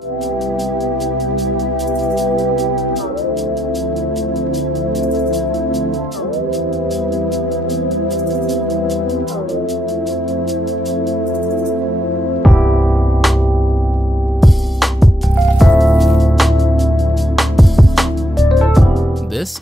This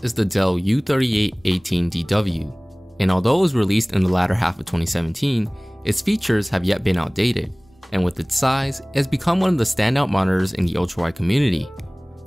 is the Dell U3818DW, and although it was released in the latter half of 2017, its features have yet been outdated, and with its size, it has become one of the standout monitors in the ultrawide community.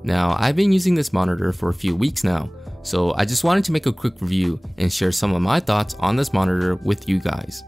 Now, I've been using this monitor for a few weeks now, so I just wanted to make a quick review and share some of my thoughts on this monitor with you guys.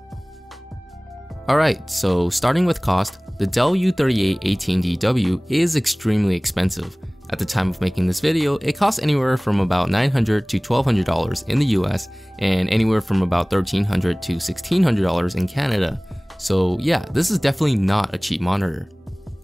Alright, so starting with cost, the Dell U3818DW is extremely expensive, at the time of making this video, it costs anywhere from about $900 to $1,200 in the US and anywhere from about $1,300 to $1,600 in Canada. So yeah, this is definitely not a cheap monitor.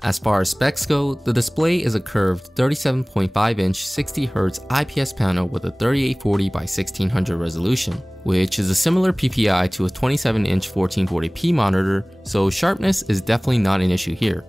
As far as specs go, the display is a curved 37.5 inch 60Hz IPS panel with a 3840 by 1600 resolution, which is a similar PPI to a 27 inch 1440p monitor, so sharpness is definitely not an issue here.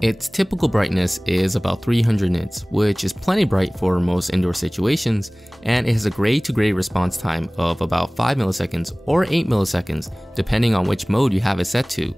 Its typical brightness is about 300 nits, which is plenty bright for most indoor situations, and it has a gray to gray response time of about 5 milliseconds or 8 milliseconds, depending on which mode you have it set to.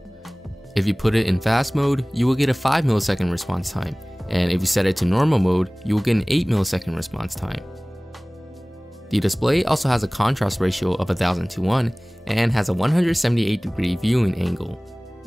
If you put it in fast mode, you will get a 5 millisecond response time, and if you set it to normal mode, you will get an 8 millisecond response time. The display also has a contrast ratio of 1000 to 1 and has a 178 degree viewing angle,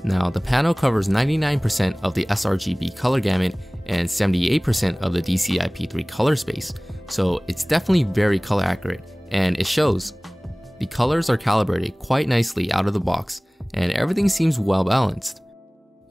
now, the panel covers 99% of the sRGB color gamut and 78% of the DCI-P3 color space, so it's definitely very color accurate, and it shows. The colors are calibrated quite nicely out of the box, and everything seems well balanced.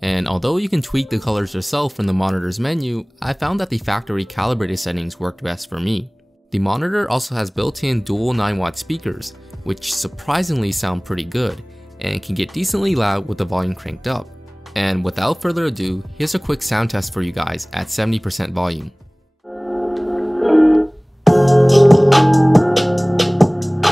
And although you can tweak the colors yourself from the monitor's menu, I found that the factory calibrated settings worked best for me. The monitor also has built-in dual 9 watt speakers, which surprisingly sound pretty good, and can get decently loud with the volume cranked up. And without further ado, here's a quick sound test for you guys at 70% volume.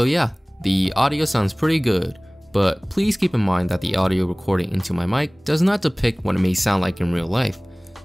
So yeah, the audio sounds pretty good, but please keep in mind that the audio recording into my mic does not depict what it may sound like in real life,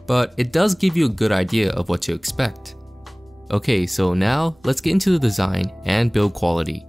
but it does give you a good idea of what to expect. Okay, so now let's get into the design and build quality.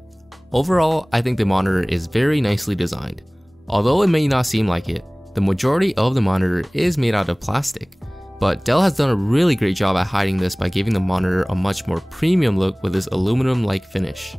Overall, I think the monitor is very nicely designed. Although it may not seem like it, the majority of the monitor is made out of plastic, but Dell has done a really great job at hiding this by giving the monitor a much more premium look with this aluminum-like finish.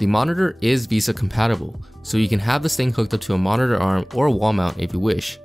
The monitor is VESA compatible, so you can have this thing hooked up to a monitor arm or wall mount if you wish.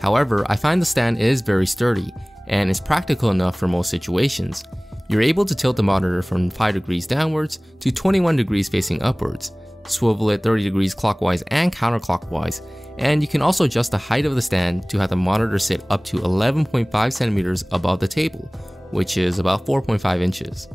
However, I find the stand is very sturdy, and is practical enough for most situations. You're able to tilt the monitor from 5 degrees downwards to 21 degrees facing upwards, swivel it 30 degrees clockwise and counterclockwise, and you can also adjust the height of the stand to have the monitor sit up to 11.5 centimeters above the table, which is about 4.5 inches.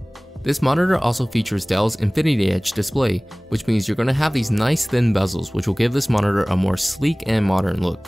This monitor also features Dell's Infinity Edge display, which means you're going to have these nice thin bezels which will give this monitor a more sleek and modern look.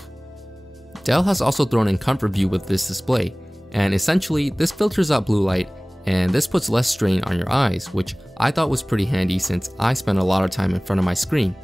Dell has also thrown in comfort view with this display, and essentially this filters out blue light and this puts less strain on your eyes, which I thought was pretty handy since I spend a lot of time in front of my screen.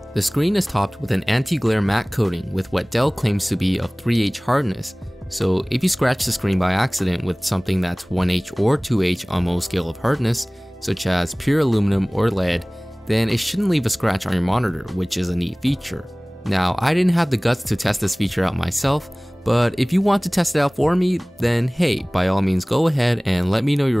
The screen is topped with an anti-glare matte coating with what Dell claims to be of 3H hardness, so if you scratch the screen by accident with something that's 1H or 2H on most scale of hardness, such as pure aluminum or lead, then it shouldn't leave a scratch on your monitor, which is a neat feature. Now, I didn't have the guts to test this feature out myself, but if you want to test it out for me, then hey, by all means go ahead and let me know your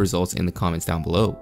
results in the comments down below.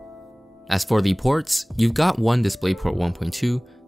As for the ports, you've got one DisplayPort 1.2,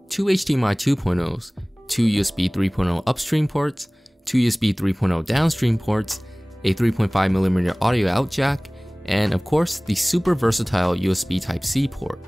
two HDMI 2.0s, two USB 3.0 upstream ports, two USB 3.0 downstream ports, a 3.5mm audio out jack, and of course the super versatile USB Type-C port.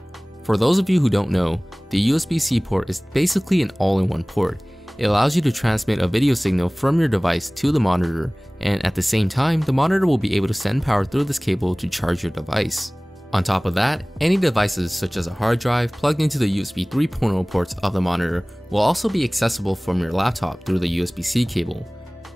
For those of you who don't know, the USB-C port is basically an all-in-one port, it allows you to transmit a video signal from your device to the monitor, and at the same time, the monitor will be able to send power through this cable to charge your device. On top of that, any devices such as a hard drive plugged into the USB 3.0 ports of the monitor will also be accessible from your laptop through the USB-C cable.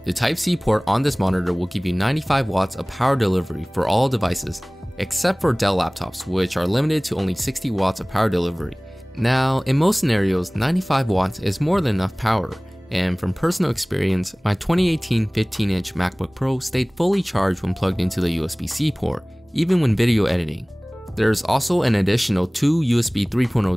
The Type-C port on this monitor will give you 95 watts of power delivery for all devices, except for Dell laptops, which are limited to only 60 watts of power delivery, now, in most scenarios, 95 watts is more than enough power, and from personal experience, my 2018 15-inch MacBook Pro stayed fully charged when plugged into the USB-C port, even when video editing. There's also an additional two USB 3.0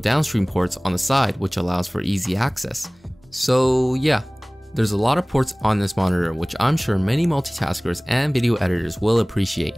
downstream ports on the side which allows for easy access. So yeah, there's a lot of ports on this monitor which I'm sure many multitaskers and video editors will appreciate.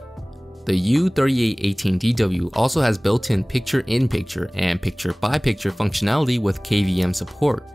The U3818DW also has built-in picture-in-picture and picture-by-picture functionality with KVM support.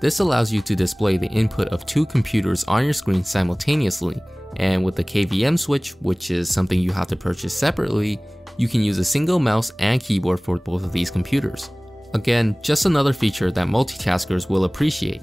This allows you to display the input of two computers on your screen simultaneously, and with the KVM switch, which is something you have to purchase separately, you can use a single mouse and keyboard for both of these computers. Again, just another feature that multitaskers will appreciate.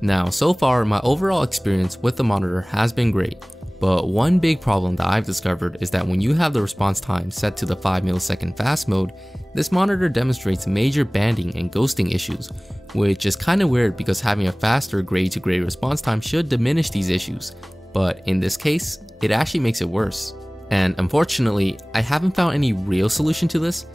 Now, so far, my overall experience with the monitor has been great, but one big problem that I've discovered is that when you have the response time set to the 5 millisecond fast mode, this monitor demonstrates major banding and ghosting issues, which is kinda weird because having a faster gray to gray response time should diminish these issues, but in this case, it actually makes it worse. And unfortunately, I haven't found any real solution to this,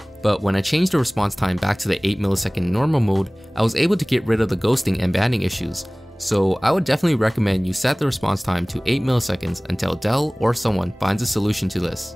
but when I changed the response time back to the 8 millisecond normal mode, I was able to get rid of the ghosting and banding issues, so I would definitely recommend you set the response time to 8 milliseconds until Dell or someone finds a solution to this.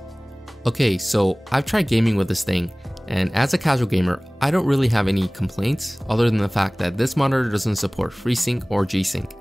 Okay, so I've tried gaming with this thing, and as a casual gamer, I don't really have any complaints other than the fact that this monitor doesn't support FreeSync or G-Sync.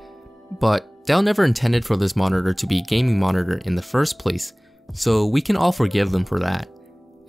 But Dell never intended for this monitor to be a gaming monitor in the first place, so we can all forgive them for that.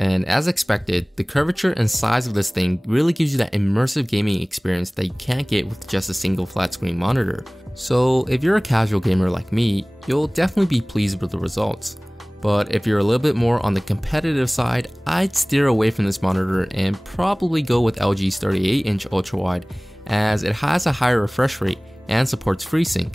And as expected, the curvature and size of this thing really gives you that immersive gaming experience that you can't get with just a single flat screen monitor. So if you're a casual gamer like me, you'll definitely be pleased with the results. But if you're a little bit more on the competitive side, I'd steer away from this monitor and probably go with LG's 38-inch ultrawide as it has a higher refresh rate and supports FreeSync.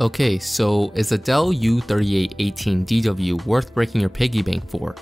Okay, so is the Dell U3818DW worth breaking your piggy bank for?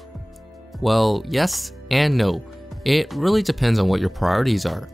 Well, yes and no. It really depends on what your priorities are.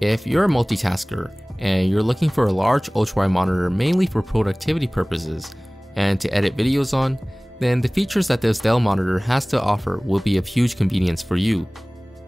If you're a multitasker and you're looking for a large ultrawide monitor mainly for productivity purposes and to edit videos on, then the features that this Dell monitor has to offer will be of huge convenience for you.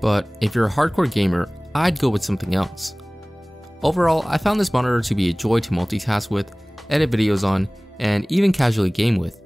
But if you're a hardcore gamer, I'd go with something else. Overall, I found this monitor to be a joy to multitask with, edit videos on, and even casually game with.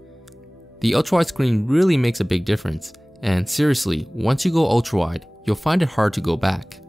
The ultrawide screen really makes a big difference, and seriously, once you go ultra wide, you'll find it hard to go back.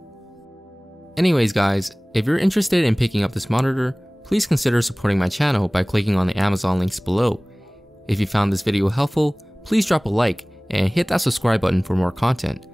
Anyways guys, if you're interested in picking up this monitor, please consider supporting my channel by clicking on the Amazon links below. If you found this video helpful, please drop a like and hit that subscribe button for more content.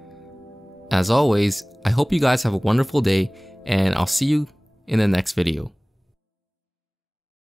As always, I hope you guys have a wonderful day and I'll see you in the next video.